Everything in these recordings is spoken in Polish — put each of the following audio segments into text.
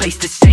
place to stay.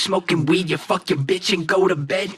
Smoking weed, you fuck your bitch and go to bed.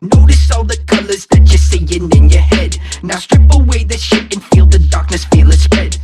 Notice all the colors that you're seeing in your head. Now strip away the shit and feel the darkness, feel it spread.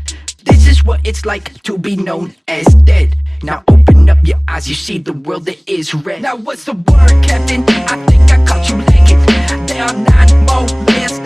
This is what it's like to be known as dead. Now open up your eyes, you see the world that is red. Now what's the word, Captain? I think I caught you lacking. There are nine more layers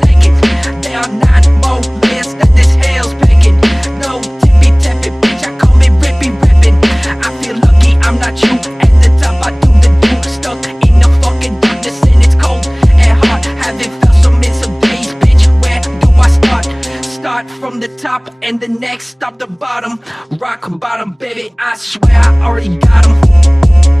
baby. I swear I already got 'em.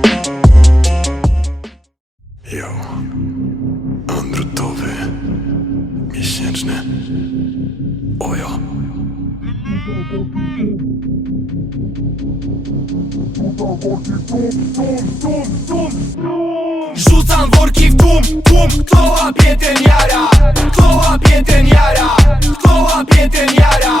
Rzucam worki w tłum, tłum Kto łapie ten jara? Kto łapie ten jara? Kto łapie ten jara?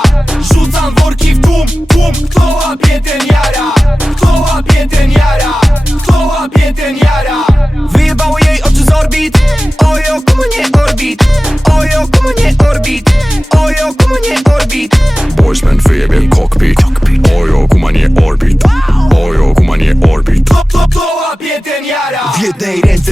Rzucam worki w tłum, tłum Kto łapie ten jara? Kto łapie ten jara? Kto łapie ten jara? Wyjebało jej oczy z orbit Ojo, komu nie orbit Ojo, komu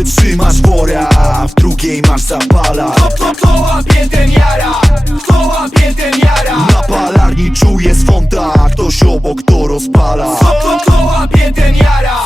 ręce trzymasz wora, a w drugiej masz zapala Kto, kto, kto łapie ten jara? Kto łapie ten jara? Na palarni czuję swąta, ktoś obok to rozpala Kto, kto, kto łapie ten jara?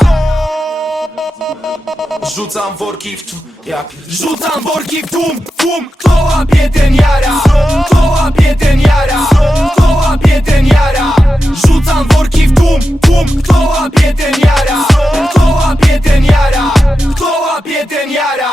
Rzucam worki w Rzucam worki w tłum, tłum Kto łapie ten jara? Kto łapie ten jara? Kto łapie ten jara? Rzucam worki w tłum, tłum Kto łapie ten jara? Kto łapie ten jara? Kto łapie ten jara?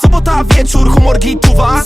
Sobota wieczór, humor gituwa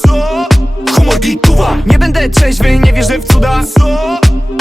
Humor gituwa, Nie będę trzeźwy, nie wierzę w cuda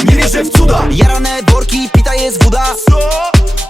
nie wierzę w cuda Jarane worki, pita jest woda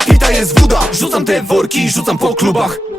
Pita jest woda, rzucam te worki, rzucam po klubach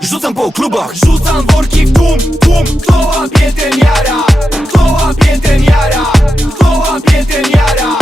Rzucam po klubach, Rzucam worki w tłum, tłum Kto łapie ten jara? Kto łapie ten jara? Kto łapie ten jara?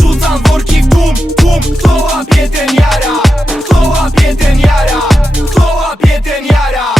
Rzucam worki w tłum, tłum Kto łapie ten jara? Kto łapie ten jara? Kto łapie ten jara?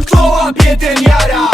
Kto łapie ten jara?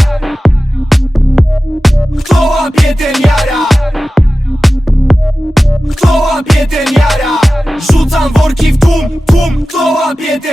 Kto łapie ten jara?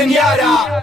Jara?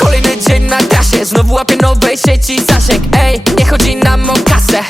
Kolejny dzień na trasie, znowu łapię nowej sieci zasięg Ej, nie chodzi nam o kasę,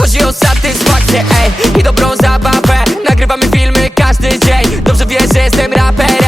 chodzi o satysfakcję Ej, i dobrą zabawę, nagrywamy filmy każdy dzień Dobrze wiesz, że jestem raperem,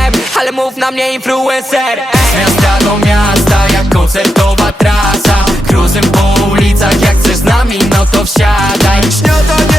ale mów na mnie influencer. Z miasta do miasta, jak koncertowa trasa Cruzem po ulicach, jak chcesz z nami, no to wsiadaj Śniadanie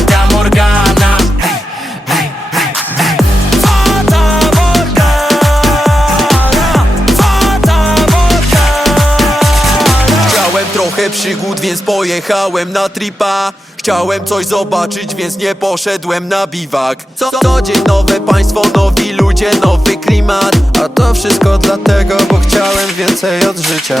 przygód, więc pojechałem na tripa. Chciałem coś zobaczyć, więc nie poszedłem na biwak. Co, co dzień nowe państwo, nowi ludzie, nowy klimat. A to wszystko dlatego, bo chciałem więcej od życia.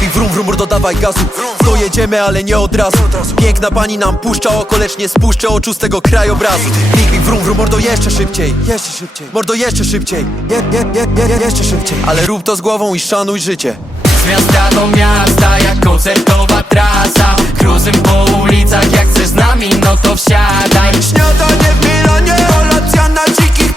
Pik, wrum, wrum, dodawaj gazu. To jedziemy, ale nie od razu. Piękna pani nam puszcza oko, lecz nie spuszczę oczu z tego krajobrazu. Pik, wrum, wrum, mordo jeszcze szybciej. Jeszcze szybciej. Mordo jeszcze szybciej. Je, je, je, je, Jeszcze szybciej. Ale rób to z głową i szanuj życie Z miasta do miasta jak koncertowa trasa. Cruzem po ulicach jak chcesz z nami no to wsiadaj. Śniadanie w Milanie, kolacja na dzikich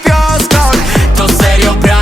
piaskach. To serio prawda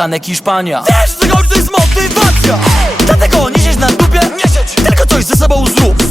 przystanek Hiszpania. Wiesz, że chodzi, to jest motywacja. Dlatego nie siedź na dupie. Nie siedź. Tylko coś ze sobą zrób.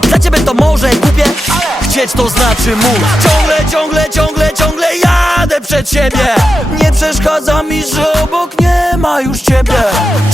Dla ciebie to może głupie. Ale chcieć to znaczy mów. Ciągle, ciągle, ciągle, ciągle jadę przed siebie. Nie przeszkadza mi, że obok nie ma już ciebie.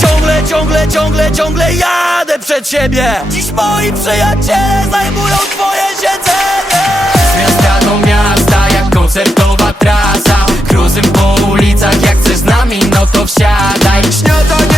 Ciągle, ciągle, ciągle, ciągle jadę przed siebie. Dziś moi przyjaciele zajmują twoje siedzenie. Z miasta do miasta jak koncertowa trasa. Cruzem po ulicach jak chcesz z nami no to wsiadaj Śniadanie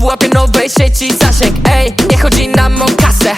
znowu łapię nowej sieci zasięg Ej, nie chodzi nam o kasę,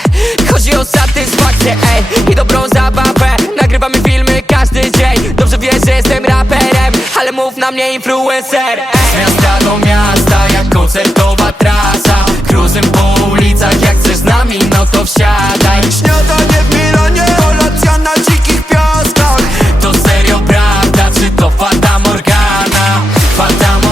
chodzi o satysfakcję Ej, i dobrą zabawę, nagrywamy filmy każdy dzień. Dobrze wiesz, że jestem raperem, ale mów na mnie influencer Ej. Z miasta do miasta, jak koncertowa trasa. Cruzem po ulicach, jak chcesz z nami, no to wsiadaj. Śniadanie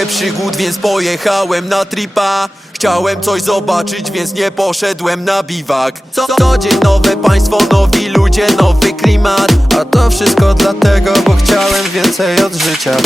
trochę przygód, więc pojechałem na tripa. Chciałem coś zobaczyć, więc nie poszedłem na biwak. Co, co dzień nowe państwo, nowi ludzie, nowy klimat. A to wszystko dlatego, bo chciałem więcej od życia.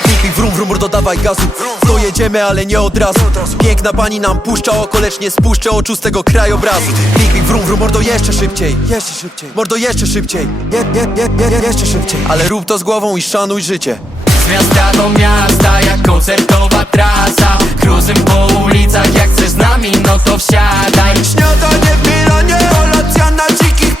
Pik, wrum, wrum, dodawaj gazu. To jedziemy, ale nie od razu. Piękna pani nam puszcza oko, nie spuszczę oczu z tego krajobrazu. Pik, wrum, wrum, mordo jeszcze szybciej. Jeszcze szybciej. Mordo jeszcze szybciej. Je, je, je, je, Jeszcze szybciej. Ale rób to z głową i szanuj życie Z miasta do miasta, jak koncertowa trasa. Cruzem po ulicach, jak chcesz z nami, no to wsiadaj. Śniadanie w Milanie, kolacja na dzikich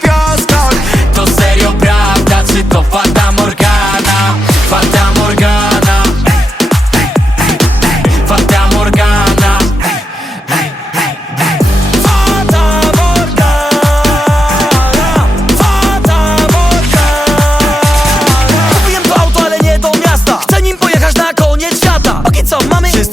piaskach. To serio prawda, czy to Fata Morgana?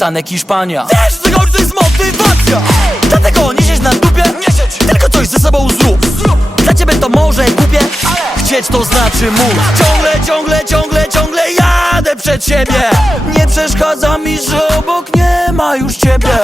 przystanek Hiszpania. Wiesz, że choć to jest motywacja. Ej! Dlatego na dupie. Niesieć. Tylko coś ze sobą zrób. zrób. Dla ciebie to może kupię Ale Chcieć to znaczy móc Ciągle, ciągle, ciągle, ciągle jadę przed siebie. Nie przeszkadza mi, że obok nie ma już ciebie.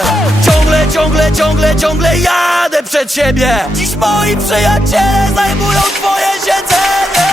Ciągle, ciągle, ciągle, ciągle jadę przed siebie. Dziś moi przyjaciele zajmują twoje siedzenie.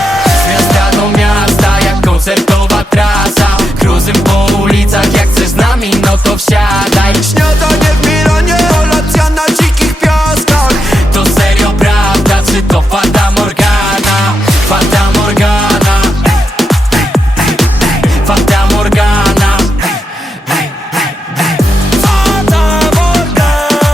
Gwiazda do miasta jak koncertowa trasa gruzem po ulicach Jak chcesz z nami, no to wsiadaj. Śniadanie w